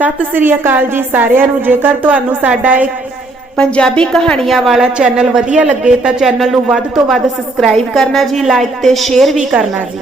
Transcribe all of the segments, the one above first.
ਸਤਿ ਸ੍ਰੀ ਅਕਾਲ ਜੀ ਸਾਰਿਆਂ ਨੂੰ। ਜੇਕਰ ਤੁਹਾਨੂੰ ਸਾਡਾ ਇੱਕ ਪੰਜਾਬੀ ਕਹਾਣੀਆਂ ਵਾਲਾ ਚੈਨਲ ਵਧੀਆ ਲੱਗੇ, ਤਾਂ ਚੈਨਲ ਨੂੰ ਵੱਧ ਤੋਂ ਵੱਧ ਸਬਸਕ੍ਰਾਈਬ ਕਰਨਾ ਜੀ, ਲਾਈਕ ਤੇ ਸ਼ੇਅਰ ਵੀ ਕਰਨਾ ਜੀ।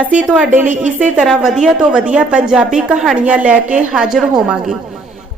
ਅਸੀਂ ਤੁਹਾਡੇ ਲਈ ਇਸੇ ਤਰ੍ਹਾਂ ਵਧੀਆ ਤੋਂ ਵਧੀਆ ਪੰਜਾਬੀ ਕਹਾਣੀਆਂ ਲੈ ਕੇ ਹਾਜ਼ਰ ਹੋਵਾਂਗੇ।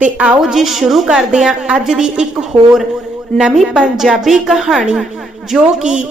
ਤੇ ਆਓ ਜੀ, ਸ਼ੁਰੂ ਕਰਦੇ ਹਾਂ ਅੱਜ ਦੀ ਇੱਕ ਹੋਰ ਨਵੀਂ ਪੰਜਾਬੀ ਕਹਾਣੀ, ਜੋ ਕਿ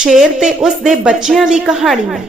ਸ਼ੇਰ ਤੇ ਉਸ ਦੇ ਬੱਚਿਆਂ ਦੀ ਕਹਾਣੀ ਹੈ।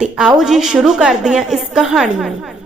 ਤੇ ਆਓ ਜੀ, ਸ਼ੁਰੂ ਕਰਦੇ ਹਾਂ ਇਸ ਕਹਾਣੀ ਨੂੰ।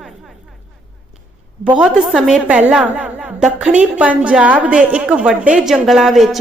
ਬਹੁਤ ਸਮੇਂ ਪਹਿਲਾਂ ਦੱਖਣੀ ਪੰਜਾਬ ਦੇ ਇੱਕ ਵੱਡੇ ਜੰਗਲਾਂ ਵਿੱਚ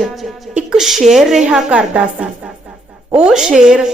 ਇੱਕ ਸ਼ੇਰ ਰਿਹਾ ਕਰਦਾ ਸੀ। ਉਹ ਸ਼ੇਰ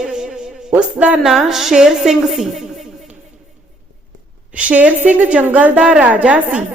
ਉਸ ਦਾ ਨਾਂ ਸ਼ੇਰ ਸਿੰਘ ਸੀ। ਸ਼ੇਰ ਸਿੰਘ ਜੰਗਲ ਦਾ ਰਾਜਾ ਸੀ।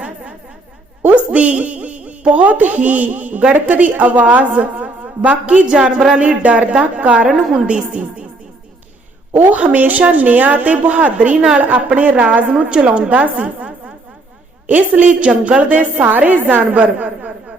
ਉਸ ਦੀ ਬਹੁਤ ਹੀ ਗੜਕਦੀ ਆਵਾਜ਼ ਬਾਕੀ ਜਾਨਵਰਾਂ ਲਈ ਡਰ ਦਾ ਕਾਰਨ ਹੁੰਦੀ ਸੀ। ਉਹ ਹਮੇਸ਼ਾ ਨਿਆਂ ਤੇ ਬਹਾਦਰੀ ਨਾਲ ਆਪਣੇ ਰਾਜ ਨੂੰ ਚਲਾਉਂਦਾ ਸੀ। ਇਸ ਲਈ ਜੰਗਲ ਦੇ ਸਾਰੇ ਜਾਨਵਰ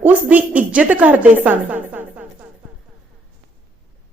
ਉਸ ਦੀ ਇੱਜ਼ਤ ਕਰਦੇ ਸਨ।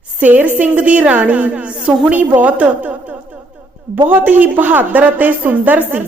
ਸ਼ੇਰ ਸਿੰਘ ਦੀ ਰਾਣੀ ਸੋਹਣੀ ਬਹੁਤ ਬਹੁਤ ਹੀ ਬਹਾਦਰ ਅਤੇ ਸੁੰਦਰ ਸੀ।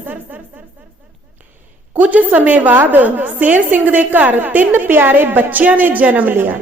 ਕੁਝ ਸਮੇਂ ਬਾਅਦ ਸ਼ੇਰ ਸਿੰਘ ਦੇ ਘਰ ਤਿੰਨ ਪਿਆਰੇ ਬੱਚਿਆਂ ਨੇ ਜਨਮ ਲਿਆ।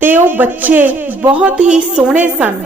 ਤੇ ਉਹ ਬੱਚੇ ਬਹੁਤ ਹੀ ਸੋਹਣੇ ਸਨ।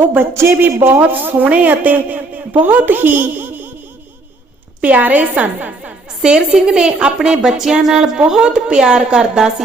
ਉਹ ਬੱਚੇ ਵੀ ਬਹੁਤ ਸੋਹਣੇ ਅਤੇ ਬਹੁਤ ਹੀ ਪਿਆਰੇ ਸਨ। ਸ਼ੇਰ ਸਿੰਘ ਨੇ ਆਪਣੇ ਬੱਚਿਆਂ ਨਾਲ ਬਹੁਤ ਪਿਆਰ ਕਰਦਾ ਸੀ।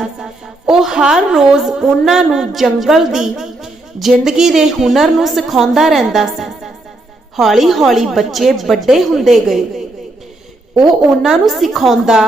ਉਹ ਹਰ ਰੋਜ਼ ਉਹਨਾਂ ਨੂੰ ਜੰਗਲ ਦੀ ਜ਼ਿੰਦਗੀ ਦੇ ਹੁਨਰ ਨੂੰ ਸਿਖਾਉਂਦਾ ਰਹਿੰਦਾ ਸੀ। ਹੌਲੀ-ਹੌਲੀ ਬੱਚੇ ਵੱਡੇ ਹੁੰਦੇ ਗਏ। ਉਹ ਉਹਨਾਂ ਨੂੰ ਸਿਖਾਉਂਦਾ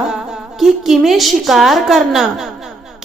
ਕਿ ਕਿਵੇਂ ਸ਼ਿਕਾਰ ਕਰਨਾ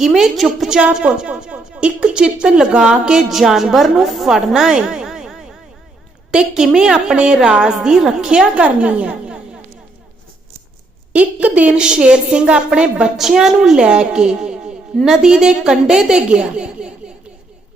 ਕਿਵੇਂ ਚੁੱਪਚਾਪ ਇੱਕ ਚਿੱਤ ਲਗਾ ਕੇ ਜਾਨਵਰ ਨੂੰ ਫੜਨਾ ਹੈ ਤੇ ਕਿਵੇਂ ਆਪਣੇ ਰਾਜ ਦੀ ਰੱਖਿਆ ਕਰਨੀ ਹੈ ਇੱਕ ਦਿਨ ਸ਼ੇਰ ਸਿੰਘ ਆਪਣੇ ਬੱਚਿਆਂ ਨੂੰ ਲੈ ਕੇ ਨਦੀ ਦੇ ਕੰਢੇ ਤੇ ਗਿਆ।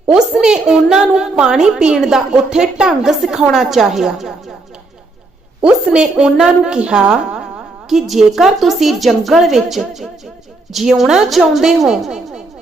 ਉਸ ਨੇ ਉਹਨਾਂ ਨੂੰ ਪਾਣੀ ਪੀਣ ਦਾ ਉੱਥੇ ਢੰਗ ਸਿਖਾਉਣਾ ਚਾਹਿਆ। ਉਸ ਨੇ ਉਹਨਾਂ ਨੂੰ ਕਿਹਾ ਕਿ ਜੇਕਰ ਤੁਸੀਂ ਜੰਗਲ ਵਿੱਚ ਜਿਉਣਾ ਚਾਹੁੰਦੇ ਹੋ,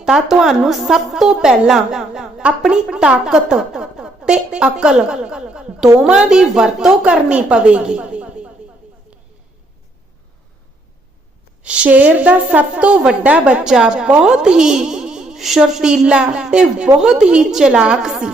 ਤਾਂ ਤੁਹਾਨੂੰ ਸਭ ਤੋਂ ਪਹਿਲਾਂ ਆਪਣੀ ਤਾਕਤ ਤੇ ਅਕਲ ਦੋਵਾਂ ਦੀ ਵਰਤੋਂ ਕਰਨੀ ਪਵੇਗੀ। ਸ਼ੇਰ ਦਾ ਸਭ ਤੋਂ ਵੱਡਾ ਬੱਚਾ ਬਹੁਤ ਹੀ ਸ਼ਰਤੀਲਾ ਤੇ ਬਹੁਤ ਹੀ ਚਲਾਕ ਸੀ।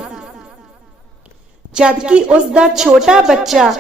ਜਦਕਿ ਉਸ ਦਾ ਛੋਟਾ ਬੱਚਾ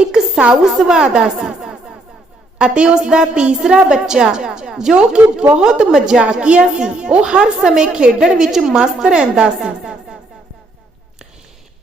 ਇੱਕ ਸਾਊ ਸੁਭਾਅ ਦਾ ਸੀ। ਅਤੇ ਉਸ ਦਾ ਤੀਸਰਾ ਬੱਚਾ, ਜੋ ਕਿ ਬਹੁਤ ਮਜ਼ਾਕੀਆ ਸੀ, ਉਹ ਹਰ ਸਮੇਂ ਖੇਡਣ ਵਿੱਚ ਮਸਤ ਰਹਿੰਦਾ ਸੀ।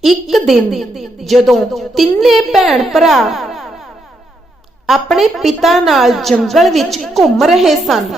ਇੱਕ ਦਿਨ ਜਦੋਂ ਤਿੰਨੇ ਭੈਣ ਭਰਾ ਆਪਣੇ ਪਿਤਾ ਨਾਲ ਜੰਗਲ ਵਿੱਚ ਘੁੰਮ ਰਹੇ ਸਨ,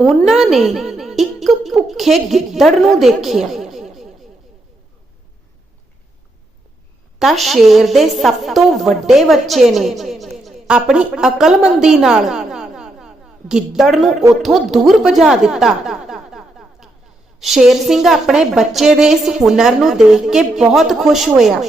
ਉਹਨਾਂ ਨੇ ਇੱਕ ਭੁੱਖੇ ਗਿੱਦੜ ਨੂੰ ਦੇਖਿਆ। ਤਾਂ ਸ਼ੇਰ ਦੇ ਸਭ ਤੋਂ ਵੱਡੇ ਬੱਚੇ ਨੇ ਆਪਣੀ ਅਕਲਮੰਦੀ ਨਾਲ ਗਿੱਦੜ ਨੂੰ ਉਥੋਂ ਦੂਰ ਭਜਾ ਦਿੱਤਾ। ਸ਼ੇਰ ਸਿੰਘ ਆਪਣੇ ਬੱਚੇ ਦੇ ਇਸ ਹੁਨਰ ਨੂੰ ਦੇਖ ਕੇ ਬਹੁਤ ਖੁਸ਼ ਹੋਇਆ।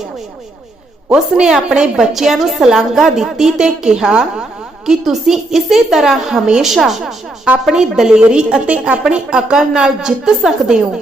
ਉਸ ਨੇ ਆਪਣੇ ਬੱਚਿਆਂ ਨੂੰ ਸਲਾਂਘਾ ਦਿੱਤੀ ਤੇ ਕਿਹਾ ਕਿ ਤੁਸੀਂ ਇਸੇ ਤਰ੍ਹਾਂ ਹਮੇਸ਼ਾ ਆਪਣੀ ਦਲੇਰੀ ਅਤੇ ਆਪਣੀ ਅਕਲ ਨਾਲ ਜਿੱਤ ਸਕਦੇ ਹੋ।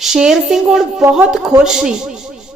ਸ਼ੇਰ ਸਿੰਘ ਹੁਣ ਬਹੁਤ ਖੁਸ਼ ਸੀ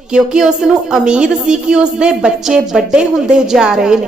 ਕਿਉਂਕਿ ਉਸ ਨੂੰ ਉਮੀਦ ਸੀ ਕਿ ਉਸ ਦੇ ਬੱਚੇ ਵੱਡੇ ਹੁੰਦੇ ਜਾ ਰਹੇ ਨੇ।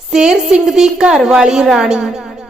ਸ਼ੇਰ ਸਿੰਘ ਦੀ ਘਰ ਵਾਲੀ ਰਾਣੀ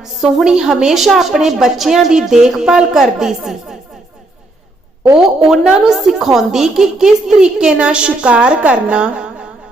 ਸੋਹਣੀ ਹਮੇਸ਼ਾ ਆਪਣੇ ਬੱਚਿਆਂ ਦੀ ਦੇਖਭਾਲ ਕਰਦੀ ਸੀ। ਉਹ ਉਹਨਾਂ ਨੂੰ ਸਿਖਾਉਂਦੀ ਕਿ ਕਿਸ ਤਰੀਕੇ ਨਾਲ ਸ਼ਿਕਾਰ ਕਰਨਾ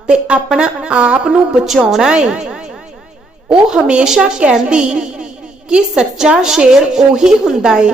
ਤੇ ਆਪਣਾ ਆਪ ਨੂੰ ਬਚਾਉਣਾ ਏ। ਉਹ ਹਮੇਸ਼ਾ ਕਹਿੰਦੀ ਕਿ ਸੱਚਾ ਸ਼ੇਰ ਉਹੀ ਹੁੰਦਾ ਏ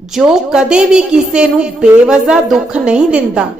ਜੋ ਕਦੇ ਵੀ ਕਿਸੇ ਨੂੰ ਬੇਵਜ਼ਾ ਦੁੱਖ ਨਹੀਂ ਦਿੰਦਾ।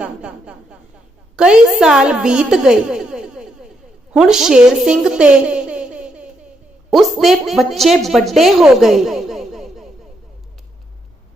ਕਈ ਸਾਲ ਬੀਤ ਗਏ। ਹੁਣ ਸ਼ੇਰ ਸਿੰਘ ਤੇ ਉਸ ਦੇ ਬੱਚੇ ਵੱਡੇ ਹੋ ਗਏ।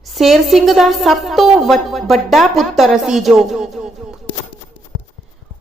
ਸ਼ੇਰ ਸਿੰਘ ਦਾ ਸਭ ਤੋਂ ਵੱਡਾ ਪੁੱਤਰ ਸੀ ਜੋ।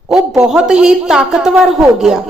ਉਹ ਬਹੁਤ ਹੀ ਤਾਕਤਵਰ ਹੋ ਗਿਆ।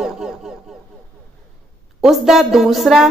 ਉਸ ਦਾ ਦੂਸਰਾ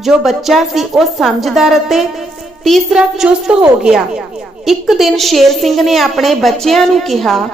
ਜੋ ਬੱਚਾ ਸੀ ਉਹ ਸਮਝਦਾਰ ਅਤੇ ਤੀਸਰਾ ਚੁਸਤ ਹੋ ਗਿਆ। ਇੱਕ ਦਿਨ ਸ਼ੇਰ ਸਿੰਘ ਨੇ ਆਪਣੇ ਬੱਚਿਆਂ ਨੂੰ ਕਿਹਾ,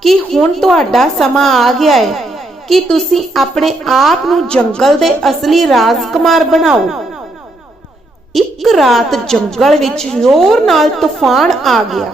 ਕਿ ਹੁਣ ਤੁਹਾਡਾ ਸਮਾਂ ਆ ਗਿਆ ਹੈ? ਕਿ ਤੁਸੀਂ ਆਪਣੇ ਆਪ ਨੂੰ ਜੰਗਲ ਦੇ ਅਸਲੀ ਰਾਜਕੁਮਾਰ ਬਣਾਓ? ਇੱਕ ਰਾਤ ਜੰਗਲ ਵਿੱਚ ਜ਼ੋਰ ਨਾਲ ਤੂਫਾਨ ਆ ਗਿਆ।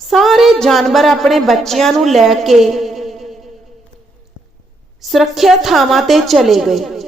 ਸਾਰੇ ਜਾਨਵਰ ਆਪਣੇ ਬੱਚਿਆਂ ਨੂੰ ਲੈ ਕੇ ਸੁਰੱਖਿਅਤ ਥਾਵਾਂ ਤੇ ਚਲੇ ਗਏ।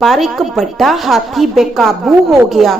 ਪਰ ਇੱਕ ਵੱਡਾ ਹਾਥੀ ਬੇਕਾਬੂ ਹੋ ਗਿਆ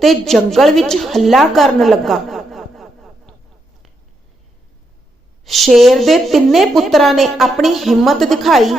ਤੇ ਜੰਗਲ ਵਿੱਚ ਹੱਲਾ ਕਰਨ ਲੱਗਾ। ਸ਼ੇਰ ਦੇ ਤਿੰਨੇ ਪੁੱਤਰਾਂ ਨੇ ਆਪਣੀ ਹਿੰਮਤ ਦਿਖਾਈ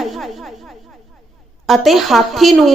ਅਤੇ ਹਾਥੀ ਨੂੰ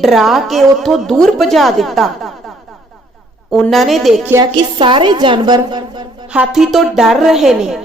ਡਰਾ ਕੇ ਉੱਥੋਂ ਦੂਰ ਭਜਾ ਦਿੱਤਾ। ਉਹਨਾਂ ਨੇ ਦੇਖਿਆ ਕਿ ਸਾਰੇ ਜਾਨਵਰ ਹਾਥੀ ਤੋਂ ਡਰ ਰਹੇ ਨੇ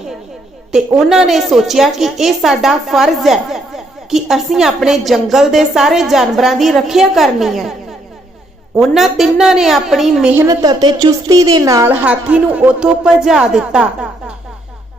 ਤੇ ਉਹਨਾਂ ਨੇ ਸੋਚਿਆ ਕਿ ਇਹ ਸਾਡਾ ਫਰਜ਼ ਹੈ ਕਿ ਅਸੀਂ ਆਪਣੇ ਜੰਗਲ ਦੇ ਸਾਰੇ ਜਾਨਵਰਾਂ ਦੀ ਰੱਖਿਆ ਕਰਨੀ ਹੈ। ਉਹਨਾਂ ਤਿੰਨਾਂ ਨੇ ਆਪਣੀ ਮਿਹਨਤ ਅਤੇ ਚੁਸਤੀ ਦੇ ਨਾਲ ਹਾਥੀ ਨੂੰ ਉੱਥੋਂ ਭਜਾ ਦਿੱਤਾ।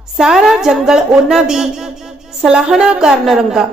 ਸਾਰਾ ਜੰਗਲ ਉਹਨਾਂ ਦੀ ਸਲਾਹਣਾ ਕਰਨ ਰੰਗਾ।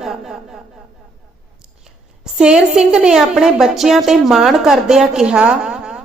ਸ਼ੇਰ ਸਿੰਘ ਨੇ ਆਪਣੇ ਬੱਚਿਆਂ ਤੇ ਮਾਣ ਕਰਦਿਆਂ ਕਿਹਾ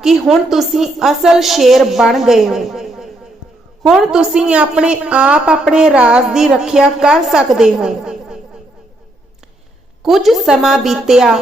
ਕਿ ਹੁਣ ਤੁਸੀਂ ਅਸਲ ਸ਼ੇਰ ਬਣ ਗਏ ਹੋ। ਹੁਣ ਤੁਸੀਂ ਆਪਣੇ ਆਪ ਆਪਣੇ ਰਾਜ ਦੀ ਰੱਖਿਆ ਕਰ ਸਕਦੇ ਹੋ। ਕੁਝ ਸਮਾਂ ਬੀਤਿਆ,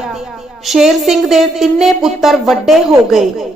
ਸ਼ੇਰ ਸਿੰਘ ਦੇ ਤਿੰਨੇ ਪੁੱਤਰ ਵੱਡੇ ਹੋ ਗਏ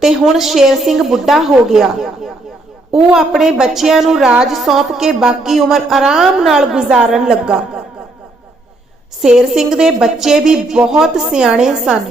ਤੇ ਹੁਣ ਸ਼ੇਰ ਸਿੰਘ ਬੁੱਢਾ ਹੋ ਗਿਆ। ਉਹ ਆਪਣੇ ਬੱਚਿਆਂ ਨੂੰ ਰਾਜ ਸੌਂਪ ਕੇ ਬਾਕੀ ਉਮਰ ਆਰਾਮ ਨਾਲ ਗੁਜ਼ਾਰਨ ਲੱਗਾ। ਸ਼ੇਰ ਸਿੰਘ ਦੇ ਬੱਚੇ ਵੀ ਬਹੁਤ ਸਿਆਣੇ ਸਨ।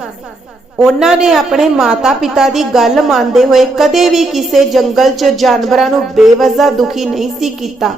ਉਹਨਾਂ ਨੇ ਆਪਣੇ ਮਾਤਾ-ਪਿਤਾ ਦੀ ਗੱਲ ਮੰਨਦੇ ਹੋਏ ਕਦੇ ਵੀ ਕਿਸੇ ਜੰਗਲ 'ਚ ਜਾਨਵਰਾਂ ਨੂੰ ਬੇਵਜ੍ਹਾ ਦੁਖੀ ਨਹੀਂ ਸੀ ਕੀਤਾ।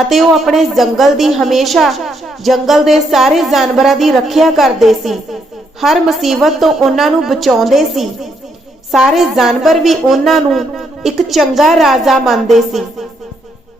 ਅਤੇ ਉਹ ਆਪਣੇ ਜੰਗਲ ਦੀ ਹਮੇਸ਼ਾ ਜੰਗਲ ਦੇ ਸਾਰੇ ਜਾਨਵਰਾਂ ਦੀ ਰੱਖਿਆ ਕਰਦੇ ਸੀ। ਹਰ ਮੁਸੀਬਤ ਤੋਂ ਉਹਨਾਂ ਨੂੰ ਬਚਾਉਂਦੇ ਸੀ। ਸਾਰੇ ਜਾਨਵਰ ਵੀ ਉਹਨਾਂ ਨੂੰ ਇੱਕ ਚੰਗਾ ਰਾਜਾ ਮੰਨਦੇ ਸੀ।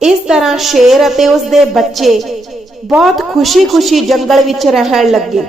ਇਸ ਤਰ੍ਹਾਂ ਸ਼ੇਰ ਅਤੇ ਉਸ ਦੇ ਬੱਚੇ ਬਹੁਤ ਖੁਸ਼ੀ-ਖੁਸ਼ੀ ਜੰਗਲ ਵਿੱਚ ਰਹਿਣ ਲੱਗੇ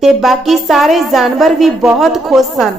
ਤੇ ਬਾਕੀ ਸਾਰੇ ਜਾਨਵਰ ਵੀ ਬਹੁਤ ਖੁਸ਼ ਸਨ।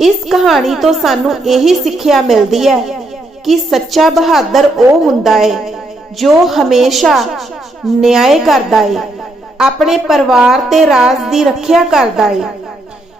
ਇਸ ਕਹਾਣੀ ਤੋਂ ਸਾਨੂੰ ਇਹੀ ਸਿੱਖਿਆ ਮਿਲਦੀ ਹੈ ਕਿ ਸੱਚਾ ਬਹਾਦਰ ਉਹ ਹੁੰਦਾ ਹੈ ਜੋ ਹਮੇਸ਼ਾ ਨਿਆਂ ਕਰਦਾ ਹੈ ਆਪਣੇ ਪਰਿਵਾਰ ਤੇ ਰਾਜ ਦੀ ਰੱਖਿਆ ਕਰਦਾ ਹੈ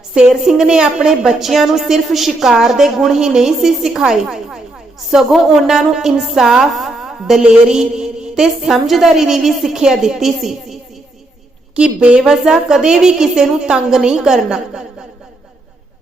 ਸ਼ੇਰ ਸਿੰਘ ਨੇ ਆਪਣੇ ਬੱਚਿਆਂ ਨੂੰ ਸਿਰਫ ਸ਼ਿਕਾਰ ਦੇ ਗੁਣ ਹੀ ਨਹੀਂ ਸੀ ਸਿਖਾਏ। ਸਗੋਂ ਉਹਨਾਂ ਨੂੰ ਇਨਸਾਫ, ਦਲੇਰੀ ਤੇ ਸਮਝਦਾਰੀ ਦੀ ਵੀ ਸਿੱਖਿਆ ਦਿੱਤੀ ਸੀ ਕਿ ਬੇਵਜ਼ਾ ਕਦੇ ਵੀ ਕਿਸੇ ਨੂੰ ਤੰਗ ਨਹੀਂ ਕਰਨਾ।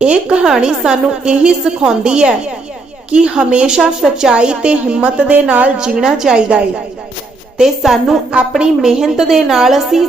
ਇਹ ਕਹਾਣੀ ਸਾਨੂੰ ਇਹੀ ਸਿਖਾਉਂਦੀ ਹੈ ਕਿ ਹਮੇਸ਼ਾ ਸਚਾਈ ਤੇ ਹਿੰਮਤ ਦੇ ਨਾਲ ਜੀਣਾ ਚਾਹੀਦਾ ਹੈ ਤੇ ਸਾਨੂੰ ਆਪਣੀ ਮਿਹਨਤ ਦੇ ਨਾਲ ਅਸੀਂ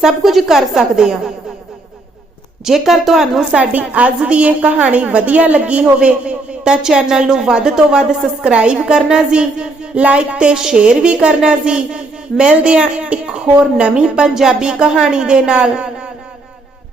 ਸਭ ਕੁਝ ਕਰ ਸਕਦੇ ਹਾਂ। ਜੇਕਰ ਤੁਹਾਨੂੰ ਸਾਡੀ ਅੱਜ ਦੀ ਇਹ ਕਹਾਣੀ ਵਧੀਆ ਲੱਗੀ ਹੋਵੇ, ਤਾਂ ਚੈਨਲ ਨੂੰ ਵੱਧ ਤੋਂ ਵੱਧ ਸਬਸਕ੍ਰਾਈਬ ਕਰਨਾ ਜੀ, ਲਾਈਕ ਤੇ ਸ਼ੇਅਰ ਵੀ ਕਰਨਾ ਜੀ। ਮਿਲਦੇ ਹਾਂ ਇੱਕ ਹੋਰ ਨਵੀਂ ਪੰਜਾਬੀ ਕਹਾਣੀ ਦੇ ਨਾਲ।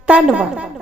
ਧੰਨਵਾਦ।